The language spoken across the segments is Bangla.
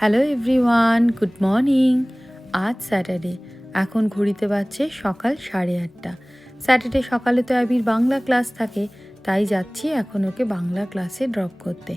হ্যালো এভরিওয়ান গুড মর্নিং আজ স্যাটারডে এখন ঘড়িতে বাজছে সকাল সাড়ে আটটা। স্যাটারডে সকালে তো অ্যাবির বাংলা ক্লাস থাকে, তাই যাচ্ছি এখন ওকে বাংলা ক্লাসে ড্রপ করতে।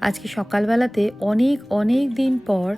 আজকে সকালবেলাতে অনেক অনেক দিন পর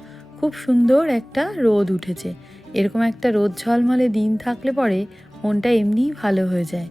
খুব সুন্দর একটা রোদ উঠেছে। এরকম একটা রোদ ঝলমলে দিন থাকলে পরে মনটা এমনিই ভালো হয়ে যায়।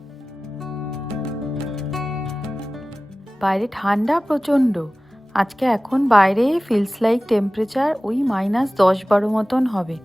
বাইরে ঠান্ডা প্রচণ্ড। আজকে এখন বাইরে ফিলস লাইক টেম্পারেচার ওই মাইনাস দশ বারো মতন হবে।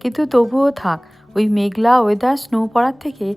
কিন্তু তবুও থাক, ওই মেঘলা ওয়েদার স্নো পড়ার থেকে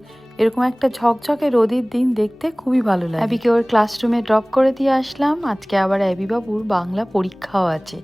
এরকম একটা ঝকঝকে রোদের দিন দেখতে খুবই ভালো লাগে। অ্যাবিকে ওর ক্লাসরুমে ড্রপ করে দিয়ে আসলাম, আজকে আবার অ্যাবি বাবুর বাংলা পরীক্ষাও আছে।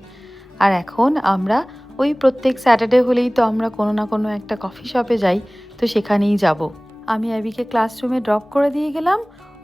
আর এখন আমরা ওই প্রত্যেক স্যাটারডে হলেই তো আমরা কোনো না কোনো একটা কফি শপে যাই, তো সেখানেই যাব। আমি অ্যাবিকে ক্লাসরুমে ড্রপ করে দিয়ে গেলাম,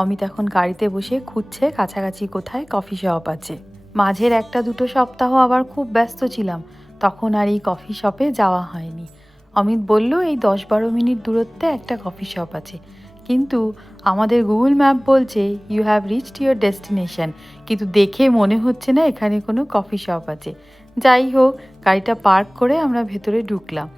অমিত এখন গাড়িতে বসে খুঁজছে কাছাকাছি কোথায় কফি শপ আছে। মাঝের একটা দুটো সপ্তাহ আবার খুব ব্যস্ত ছিলাম, তখন আর এই কফি শপে যাওয়া হয়নি। অমিত বলল, এই দশ বারো মিনিট দূরত্বে একটা কফি শপ আছে। কিন্তু আমাদের গুগল ম্যাপ বলছে you have reached your destination কিন্তু দেখে মনে হচ্ছে না, এখানে কোনো কফি শপ আছে। যাই হোক, গাড়িটা পার্ক করে আমরা ভেতরে ঢুকলাম।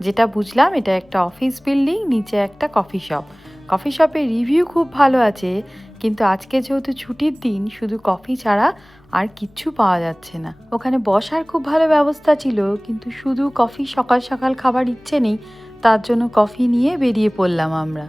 যেটা বুঝলাম, এটা একটা অফিস বিল্ডিং, নিচে একটা কফি শপ। কফি শপের রিভিউ খুব ভালো আছে, কিন্তু আজকে যেহেতু ছুটির দিন, শুধু কফি ছাড়া আর কিচ্ছু পাওয়া যাচ্ছে না। ওখানে বসার খুব ভালো ব্যবস্থা ছিল, কিন্তু শুধু কফি সকাল সকাল খাবার ইচ্ছে নেই, তার জন্য কফি নিয়ে বেরিয়ে পড়লাম আমরা।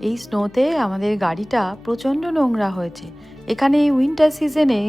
এই স্নোতে আমাদের গাড়িটা প্রচণ্ড নোংরা হয়েছে। এখানে এই উইন্টার সিজনে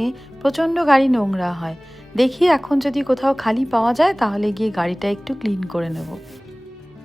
প্রচণ্ড গাড়ি নোংরা হয়। দেখি এখন যদি কোথাও খালি পাওয়া যায়, তাহলে গিয়ে গাড়িটা একটু ক্লিন করে নেব।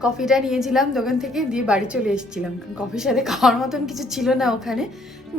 কফিটা নিয়েছিলাম দোকান থেকে, দিয়ে বাড়ি চলে এসেছিলাম। কফির সাথে খাওয়ার মতন কিছু ছিল না ওখানে।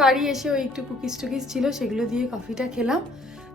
বাড়ি এসে ওই একটু কুকিজ টুকিজ ছিল, সেগুলো দিয়ে কফিটা খেলাম।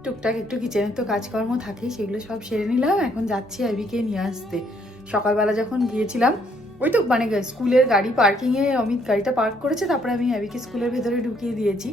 টুকটাক একটু কিচেনের তো কাজকর্ম থাকেই, সেগুলো সব সেরে নিলাম। এখন যাচ্ছি অ্যাবিকে নিয়ে আসতে। সকালবেলা যখন গিয়েছিলাম, ওই তো মানে স্কুলের গাড়ি পার্কিংয়ে অমিত গাড়িটা পার্ক করেছে, তারপরে আমি অ্যাবিকে স্কুলের ভেতরে ঢুকিয়ে দিয়েছি।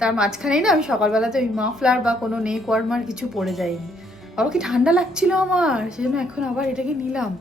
তার মাঝখানেই না, আমি সকালবেলাতে ওই মাফলার বা কোনো নেক ওয়ার্মার কিছু পরে যাইনি। বাবা, কি ঠান্ডা লাগছিল আমার! সেজন্য এখন আবার এটাকে নিলাম।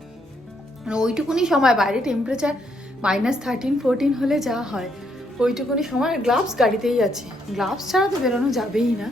মানে ওইটুকুনি সময় বাইরে টেম্পারেচার মাইনাস থার্টিন ফোরটিন হলে যা হয়, ওইটুকুনি সময় গ্লাভস গাড়িতেই আছে। গ্লাভস ছাড়া তো বেরোনো যাবেই না।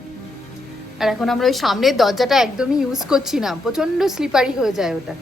আর এখন আমরা ওই সামনের দরজাটা একদমই ইউজ করছি না। প্রচণ্ড স্লিপারি হয়ে যায় ওটা।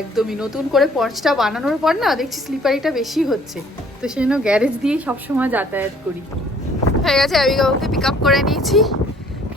একদমই নতুন করে পর্চটা বানানোর পর না, দেখছি স্লিপারিটা বেশি হচ্ছে। তো সেই জন্য গ্যারেজ দিয়েই সবসময় যাতায়াত করি। হয়ে গেছে, আমি বাবুকে পিক আপ করে নিয়েছি।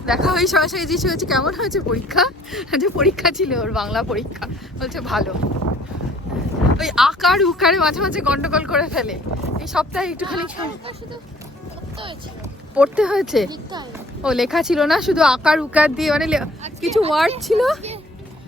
দেখা ওই সরাসরি জিজ্ঞেস হয়েছে কেমন হয়েছে পরীক্ষা? যে পরীক্ষা ছিল ওর বাংলা পরীক্ষা। বলছে, ভালো। ওই আকার উকারে মাঝে মাঝে গন্ডগোল করে ফেলে। এই সপ্তাহে একটুখানি পড়তে হয়েছে। ও লেখা ছিল না শুধু আকার উকার দিয়ে মানে কিছু ওয়ার্ড ছিল?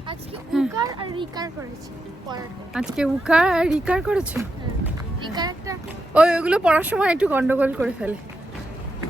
আজকে- উকার আর রিকার করেছে আজকে উকার আর রিকার করেছ? হ্যাঁ ওই ওগুলো পড়ার সময় একটু গন্ডগোল করে ফেলে।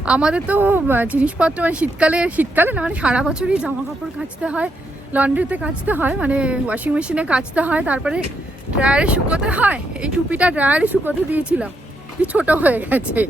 আমাদের তো জিনিসপত্র মানে শীতকালে শীতকালে না মানে সারা বছরই জামা কাপড় কাচতে হয়। লন্ড্রিতে কাচতে হয় মানে ওয়াশিং মেশিনে কাচতে হয়, তারপরে ড্রায়ারে শুকোতে হয়। এই টুপিটা ড্রায়ারে শুকোতে দিয়েছিলাম। কি ছোট হয়ে গেছে।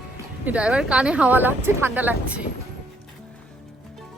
ড্রাইভার কানে হাওয়া লাগছে, ঠান্ডা লাগছে।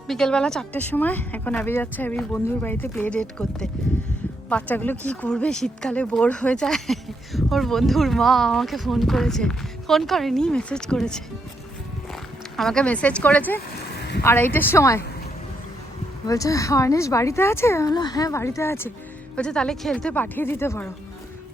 বিকেলবেলা চারটের সময় এখন অ্যাবি যাচ্ছে অ্যাবির বন্ধুর বাড়িতে প্লে ডেট করতে। বাচ্চাগুলো কি করবে? শীতকালে বোর হয়ে যায়। ওর বন্ধুর মা আমাকে ফোন করেছে। ফোন করেনি মেসেজ করেছে। আমাকে মেসেজ করেছে আড়াইটের সময়। বলছে, হার্নেস বাড়িতে আছে? বললাম হ্যাঁ বাড়িতে আছে। বলছে, তাহলে খেলতে পাঠিয়ে দিতে পারো।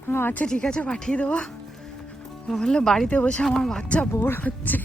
আমি আচ্ছা ঠিক আছে, পাঠিয়ে দেবো। বলল, বাড়িতে বসে আমার বাচ্চা বোর হচ্ছে।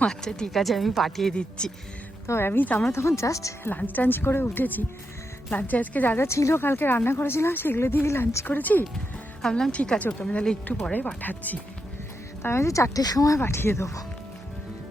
আচ্ছা ঠিক আছে, আমি পাঠিয়ে দিচ্ছি। তো আমি, আমরা তখন জাস্ট লাঞ্চ টাঞ্চ করে উঠেছি। লাঞ্চে আজকে যা যা ছিল, কালকে রান্না করেছিলাম, সেগুলো দিয়ে লাঞ্চ করেছি। ভাবলাম ঠিক আছে, ওকে, আমি তাহলে একটু পরে পাঠাচ্ছি। তাই আমি চারটের সময় পাঠিয়ে দেবো।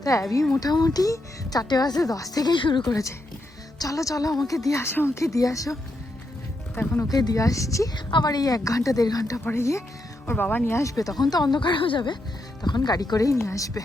তো অ্যাবি মোটামুটি চারটে বাজে দশ থেকেই শুরু করেছে। চলো চলো, আমাকে দিয়ে আসো, আমাকে দিয়ে আসো। তখন ওকে দিয়ে আসছি। আবার এই এক ঘণ্টা, দেড় ঘণ্টা পরে গিয়ে ওর বাবা নিয়ে আসবে। তখন তো অন্ধকার হয়ে যাবে। তখন গাড়ি করেই নিয়ে আসবে।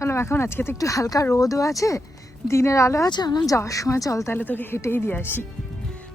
বললাম, এখন আজকে তো একটু হালকা রোদও আছে, দিনের আলো আছে। বললাম, যাওয়ার সময় চল, তাহলে তোকে হেঁটেই দিয়ে আসি।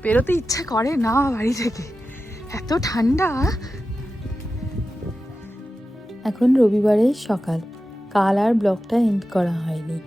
বেরোতে ইচ্ছা করে না বাড়ি থেকে। এত ঠান্ডা। এখন রবিবারের সকাল। কাল আর ব্লগটা এন্ড করা হয়নি।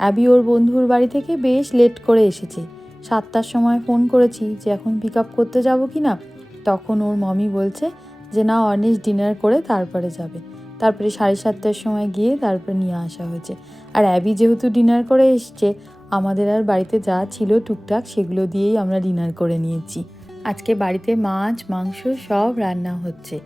অ্যাবি ওর বন্ধুর বাড়ি থেকে বেশ লেট করে এসেছে। সাতটার সময় ফোন করেছি যে এখন পিক আপ করতে যাব কি না। তখন ওর মমি বলছে যে, না অর্নেস ডিনার করে তারপরে যাবে। তারপরে সাড়ে সাতটার সময় গিয়ে তারপরে নিয়ে আসা হয়েছে। আর অ্যাবি যেহেতু ডিনার করে এসছে, আমাদের আর বাড়িতে যা ছিল টুকটাক সেগুলো দিয়েই আমরা ডিনার করে নিয়েছি। আজকে বাড়িতে মাছ, মাংস সব রান্না হচ্ছে।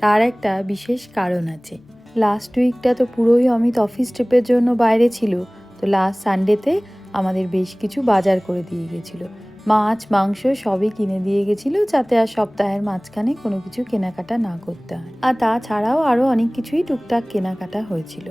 তার একটা বিশেষ কারণ আছে। লাস্ট উইকটা তো পুরোই অমিত অফিস ট্রিপের জন্য বাইরে ছিল। তো লাস্ট সানডেতে আমাদের বেশ কিছু বাজার করে দিয়ে গেছিল। মাছ, মাংস সবই কিনে দিয়ে গেছিল যাতে আর সপ্তাহের মাঝখানে কোনো কিছু কেনাকাটা না করতে হয়। আর তাছাড়াও আরও অনেক কিছুই টুকটাক কেনাকাটা হয়েছিল।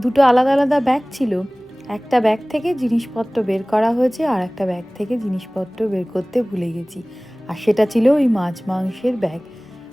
দুটো আলাদা আলাদা ব্যাগ ছিল। একটা ব্যাগ থেকে জিনিসপত্র বের করা হয়েছে আর একটা ব্যাগ থেকে জিনিসপত্র বের করতে ভুলে গেছি। আর সেটা ছিল ওই মাছ, মাংসের ব্যাগ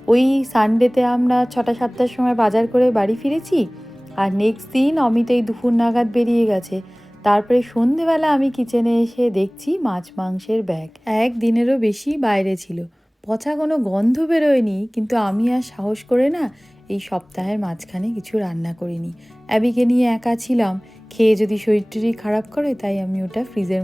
ওই সানডেতে আমরা ছটা, সাতটার সময় বাজার করে বাড়ি ফিরেছি। আর নেক্সট দিন অমিত এই দুপুর নাগাদ বেরিয়ে গেছে। তারপরে সন্ধেবেলা আমি কিচেনে এসে দেখছি মাছ মাংসের ব্যাগ একদিনেরও বেশি বাইরে ছিল। পচা কোনো গন্ধ বেরোয়নি, কিন্তু আমি আর সাহস করে না এই সপ্তাহের মাঝখানে কিছু রান্না করিনি। অ্যাবিকে নিয়ে একা ছিলাম। খেয়ে যদি শরীর খারাপ করে, তাই আমি ওটা ফ্রিজের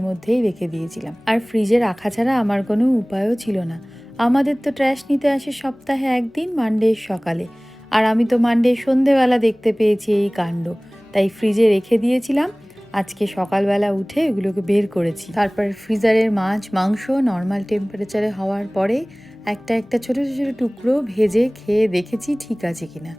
মধ্যেই রেখে দিয়েছিলাম। আর ফ্রিজে রাখা ছাড়া আমার কোনো উপায়ও ছিল না। আমাদের তো ট্র্যাশ নিতে আসে সপ্তাহে একদিন মানডে সকালে। আর আমি তো মানডে সন্ধেবেলা দেখতে পেয়েছি এই কাণ্ড। তাই ফ্রিজে রেখে দিয়েছিলাম। আজকে সকালবেলা উঠে এগুলোকে বের করেছি। তারপর ফ্রিজারের মাছ, মাংস নর্মাল টেম্পারেচারে হওয়ার পরে একটা একটা ছোটো ছোটো টুকরো ভেজে খেয়ে দেখেছি ঠিক আছে কিনা।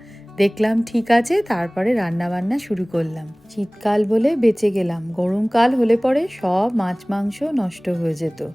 দেখলাম ঠিক আছে, তারপরে রান্না বান্না শুরু করলাম। শীতকাল বলে বেঁচে গেলাম। গরমকাল হলে পরে সব মাছ, মাংস নষ্ট হয়ে যেত।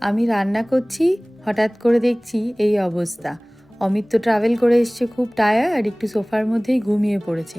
আমি রান্না করছি, হঠাৎ করে দেখছি এই অবস্থা। অমিত তো ট্রাভেল করে এসছে, খুব টায়ার আর একটু সোফার মধ্যেই ঘুমিয়ে পড়েছে।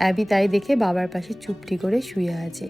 অ্যাবি তাই দেখে বাবার পাশে চুপটি করে শুয়ে আছে।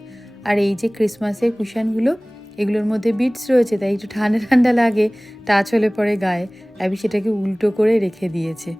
আর এই যে ক্রিসমাসের কুশানগুলো এগুলোর মধ্যে বিটস রয়েছে, তাই একটু ঠান্ডা ঠান্ডা লাগে টাচ হলে পরে গায়ে। অ্যাবি সেটাকে উল্টো করে রেখে দিয়েছে।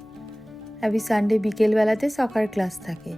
অ্যাবি সানডে বিকেলবেলাতে সকার ক্লাস থাকে।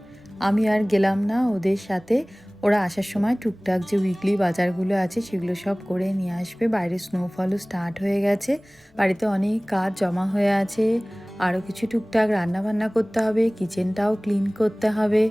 আমি আর গেলাম না ওদের সাথে। ওরা আসার সময় টুকটাক যে উইকলি বাজারগুলো আছে সেগুলো সব করে নিয়ে আসবে। বাইরে স্নোফলও স্টার্ট হয়ে গেছে। বাড়িতে অনেক কাজ জমা হয়ে আছে। আরও কিছু টুকটাক রান্না বান্না করতে হবে কিচেনটাও ক্লিন করতে হবে।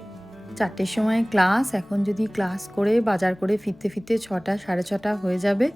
চারটের সময় ক্লাস এখন যদি ক্লাস করে বাজার করে ফিরতে ফিরতে ছটা, সাড়ে ছটা হয়ে যাবে।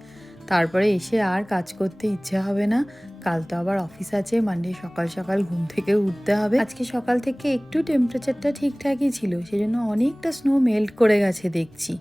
তারপরে এসে আর কাজ করতে ইচ্ছে হবে না। কাল তো আবার অফিস আছে মানডে সকাল সকাল ঘুম থেকে উঠতে হবে। আজকে সকাল থেকে একটু টেম্পারেচারটা ঠিকঠাকই ছিল, সেজন্য অনেকটা স্নো মেল্ট করে গেছে দেখছি।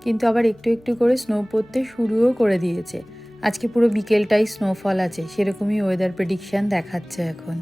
কিন্তু আবার একটু একটু করে স্নো পড়তে শুরুও করে দিয়েছে। আজকে পুরো বিকেলটাই স্নোফল আছে, সেরকমই ওয়েদার প্রেডিকশন দেখাচ্ছে এখন।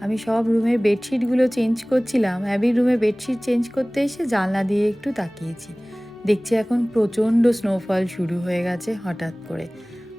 আমি সব রুমের বেডশিটগুলো চেঞ্জ করছিলাম। অ্যাবির রুমে বেডশিট চেঞ্জ করতে এসে জানলা দিয়ে একটু তাকিয়েছি। দেখছি এখন প্রচণ্ড স্নোফল শুরু হয়ে গেছে হঠাৎ করে।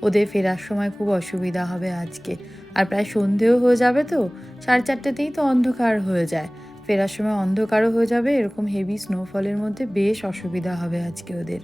ওদের ফেরার সময় খুব অসুবিধা হবে আজকে। আর প্রায় সন্ধেও হয়ে যাবে তো, সাড়ে চারটেতেই তো অন্ধকার হয়ে যায়। ফেরার সময় অন্ধকারও হয়ে যাবে, এরকম হেভি স্নোফলের মধ্যে বেশ অসুবিধা হবে আজকে ওদের।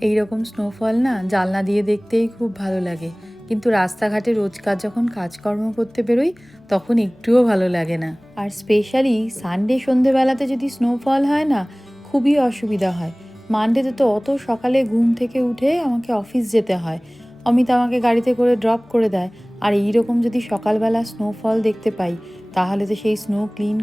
এই রকম স্নোফল না, জানলা দিয়ে দেখতেই খুব ভালো লাগে। কিন্তু রাস্তাঘাটে রোজকার যখন কাজকর্ম করতে বেরোই, তখন একটুও ভালো লাগে না। আর স্পেশালি সানডে সন্ধেবেলাতে যদি স্নোফল হয় না, খুবই অসুবিধা হয়। মানডেতে তো অত সকালে ঘুম থেকে উঠে আমাকে অফিস যেতে হয়। অমিত আমাকে গাড়িতে করে ড্রপ করে দেয়। আর এই রকম যদি সকালবেলা স্নোফল দেখতে পাই, তাহলে তো সেই স্নো ক্লিন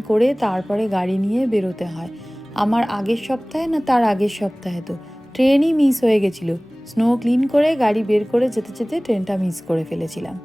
করে তারপরে গাড়ি নিয়ে বেরোতে হয়। আমার আগের সপ্তাহে না তার আগের সপ্তাহে তো। ট্রেনই মিস হয়ে গেছিল। স্নো ক্লিন করে গাড়ি বের করে যেতে যেতে ট্রেনটা মিস করে ফেলেছিলাম।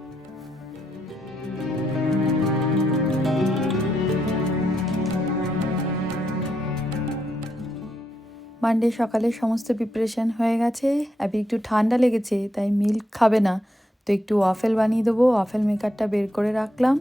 মানডে সকালে সমস্ত প্রিপারেশন হয়ে গেছে। অ্যাবি একটু ঠান্ডা লেগেছে, তাই মিল্ক খাবে না। তো একটু ওয়াফেল বানিয়ে দেবো। ওয়াফেল মেকারটা বের করে রাখলাম।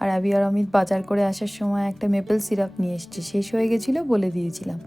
আর অ্যাবি আর অমিত বাজার করে আসার সময় একটা মেপেল সিরাপ নিয়ে এসছে। শেষ হয়ে গেছিল বলে দিয়েছিলাম।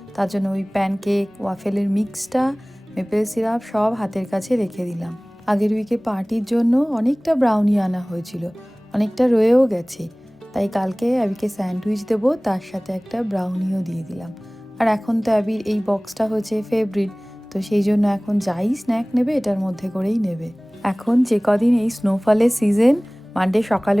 তার জন্য ওই প্যানকেক ওয়াফেলের মিক্সটা মেপেল সিরাপ সব হাতের কাছে রেখে দিলাম। আগের উইকে পার্টির জন্য অনেকটা ব্রাউনি আনা হয়েছিল। অনেকটা রয়েও গেছে। তাই কালকে অ্যাবিকে স্যান্ডউইচ দেবো, তার সাথে একটা ব্রাউনিও দিয়ে দিলাম। আর এখন তো অ্যাবির এই বক্সটা হচ্ছে ফেভারিট তো সেই জন্য এখন যাই স্ন্যাক নেবে, এটার মধ্যে করেই নেবে। এখন যে কদিন এই স্নোফলের সিজন মানডে সকালে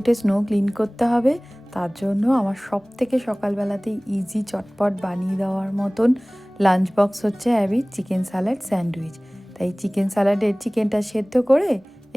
উঠে স্নো ক্লিন করতে হবে, তার জন্য আমার সব থেকে সকালবেলাতেই ইজি চটপট বানিয়ে দেওয়ার মতন লাঞ্চ বক্স হচ্ছে অ্যাবির চিকেন স্যালাড স্যান্ডউইচ তাই চিকেন স্যালাডের চিকেনটা সেদ্ধ করে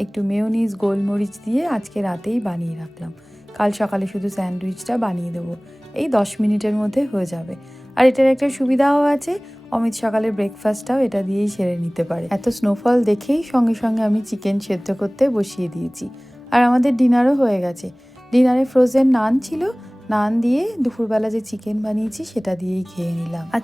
একটু মেয়োনিজ গোলমরিচ দিয়ে আজকে রাতেই বানিয়ে রাখলাম। কাল সকালে শুধু স্যান্ডউইচটা বানিয়ে দেবো। এই দশ মিনিটের মধ্যে হয়ে যাবে। আর এটার একটা সুবিধাও আছে, অমিত সকালের ব্রেকফাস্টটাও এটা দিয়েই সেরে নিতে পারে। এত স্নোফল দেখেই সঙ্গে সঙ্গে আমি চিকেন সেদ্ধ করতে বসিয়ে দিয়েছি। আর আমাদের ডিনারও হয়ে গেছে। ডিনারে ফ্রোজেন নান ছিল নান দিয়ে দুপুরবেলা যে চিকেন বানিয়েছি সেটা দিয়েই খেয়ে নিলাম। আর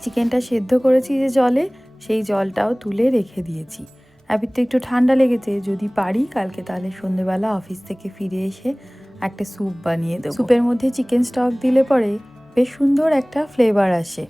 চিকেনটা সেদ্ধ করেছি যে জলে, সেই জলটাও তুলে রেখে দিয়েছি। অ্যাবির তো একটু ঠান্ডা লেগেছে, যদি পারি কালকে তাহলে সন্ধেবেলা অফিস থেকে ফিরে এসে একটা স্যুপ বানিয়ে দেবো। স্যুপের মধ্যে চিকেন স্টক দিলে পরে বেশ সুন্দর একটা ফ্লেভার আসে।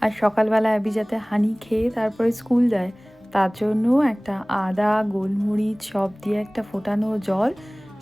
আর সকালবেলা অ্যাবি যাতে হানি খেয়ে তারপরে স্কুল যায়, তার জন্য একটা আদা, গোলমরিচ সব দিয়ে একটা ফোটানো জল,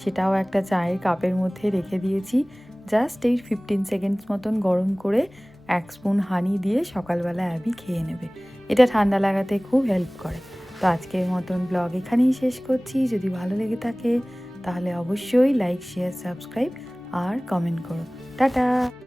সেটাও একটা চায়ের কাপের মধ্যে রেখে দিয়েছি। জাস্ট এই ফিফটিন সেকেন্ডস মতন গরম করে এক স্পুন হানি দিয়ে সকালবেলা অ্যাবি খেয়ে নেবে। এটা ঠান্ডা লাগাতে খুব হেল্প করে। তো আজকের মতন ব্লগ এখানেই শেষ করছি। যদি ভালো লেগে থাকে তাহলে অবশ্যই লাইক শেয়ার সাবস্ক্রাইব আর কমেন্ট করো। টাটা!